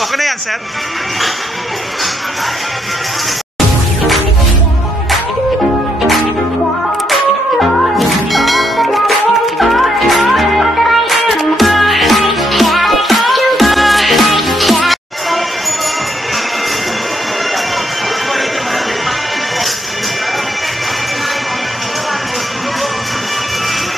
Okay na yan, sir.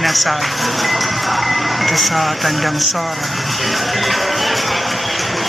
Inasal ito sa Tandang Sora.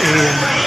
Ayan.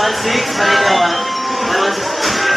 116, how you doing? 116.